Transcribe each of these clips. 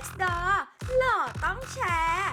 next door หล่อต้องแชร์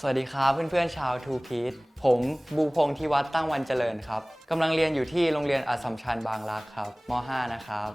สวัสดีครับเพื่อนๆชาวทูพีทผมบูพงษ์ที่วัดตั้งวันเจริญครับกำลังเรียนอยู่ที่โรงเรียนอัสสัมชัญบางรักครับม .5 นะครับ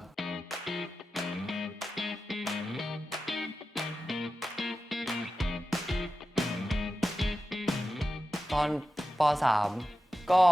ตอนป .3 ก็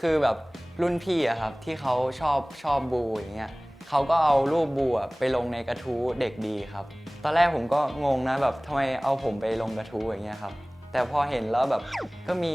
คือแบบ รุ่นพี่อะครับที่เขาชอบชอบบูอย่างเงี้ยเขาก็เอารูปบูอะไปลงในกระทู้เด็กดีครับ ตอนแรกผมก็งงนะแบบทำไมเอาผมไปลงกระทู้อย่างเงี้ยครับ แต่พอเห็นแล้วแบบก็มี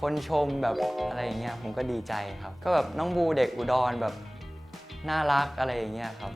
คนชมแบบอะไรอย่างเงี้ยผมก็ดีใจครับ ก็แบบน้องบูเด็กอุดรแบบน่ารักอะไรอย่างเงี้ยครับ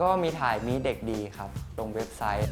ก็มีถ่ายมีเด็กดีครับ ลงเว็บไซต์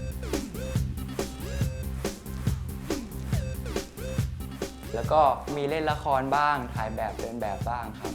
แล้วก็มีเล่นละครบ้าง ถ่ายแบบเดินแบบบ้างครับ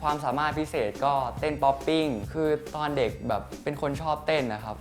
ความสามารถพิเศษก็เต้นป๊อปปิ้ง คือตอนเด็กแบบเป็นคนชอบเต้นนะครับ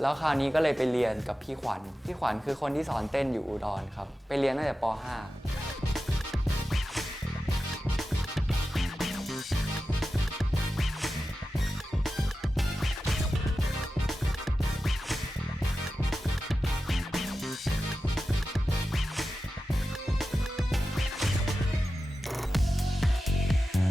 แล้วคราวนี้ก็เลยไปเรียนกับพี่ขวัญ พี่ขวัญคือคนที่สอนเต้นอยู่อุดรครับ ไปเรียนตั้งแต่ป .5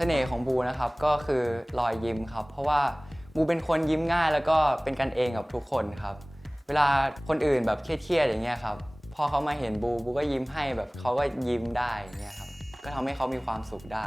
เสน่ห์ของบูนะครับก็คือรอยยิ้มครับ เพราะว่าบูเป็นคนยิ้มง่ายแล้วก็เป็นกันเองกับทุกคนครับ เวลาคนอื่นแบบเครียดๆอย่างเงี้ยครับพอเขามาเห็นบูบูก็ยิ้มให้แบบเขาก็ยิ้มได้อย่างเงี้ยครับก็ทำให้เขามีความสุขได้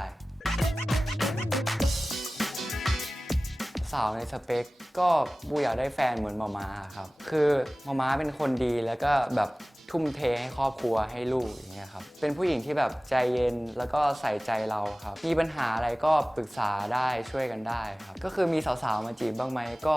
สาวในสเปคก็บูอยากได้แฟนเหมือนมาม่าครับคือมาม่าเป็นคนดีแล้วก็แบบทุ่มเทให้ครอบครัวให้ลูกอย่างเครับ เป็นผู้หญิงที่แบบใจเย็นแล้วก็ใส่ใจเราครับ มีปัญหาอะไรก็ปรึกษาได้ช่วยกันได้ครับ ก็คือมีสาวๆมาจีบบ้างไหมก็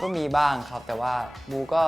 ก็มีบ้างครับ แต่ว่าบูก็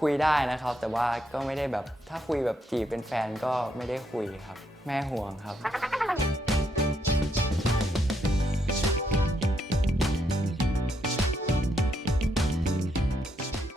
คุยได้นะครับ แต่ว่าก็ไม่ได้แบบถ้าคุยแบบจีบเป็นแฟนก็ไม่ได้คุยครับ แม่ห่วงครับ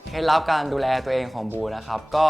เคล็ดลับการดูแลตัวเองของบูนะครับ ก็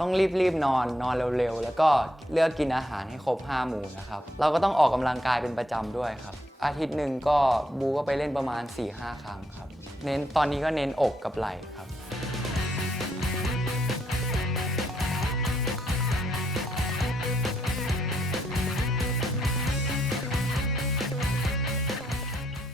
ต้องรีบๆนอนนอนเร็วๆ แล้วก็เลือกกินอาหารให้ครบ 5 หมู่นะครับ เราก็ต้องออกกำลังกายเป็นประจำด้วยครับ อาทิตย์หนึ่งก็บูก็ไปเล่นประมาณ 4-5 ครั้งครับ เน้นตอนนี้ก็เน้นอกกับไหล่ครับ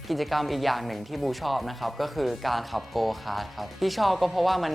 กิจกรรมอีกอย่างหนึ่งที่บูชอบนะครับก็คือการขับโกคาร์ทครับที่ชอบก็เพราะว่ามัน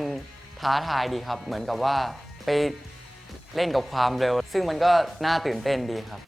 ท้าทายดีครับ เหมือนกับว่า ไปเล่นกับความเร็ว ซึ่งมันก็น่าตื่นเต้นดีครับ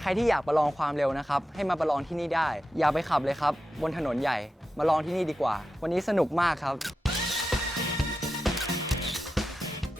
ใครที่อยากประลองความเร็วนะครับ ให้มาประลองที่นี่ได้ อย่าไปขับเลยครับ บนถนนใหญ่มาลองที่นี่ดีกว่า วันนี้สนุกมากครับ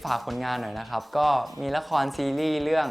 ฝากผลงานหน่อยนะครับ ก็มีละครซีรีส์เรื่อง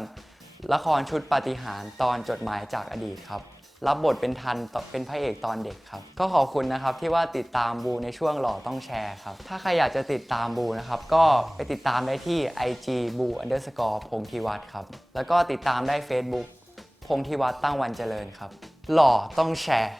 ละครชุดปาฏิหาริย์ตอนจดหมายจากอดีตครับ รับบทเป็นทันเป็นพระเอกตอนเด็กครับ ก็ขอบคุณนะครับที่ว่าติดตามบูในช่วงหล่อต้องแชร์ครับ ถ้าใครอยากจะติดตามบูนะครับ ก็ไปติดตามได้ที่ IG บู underscore พงธิวัฒน์ครับ แล้วก็ติดตามได้ Facebook พงธิวัฒน์ตั้งวันเจริญครับ หล่อต้องแชร์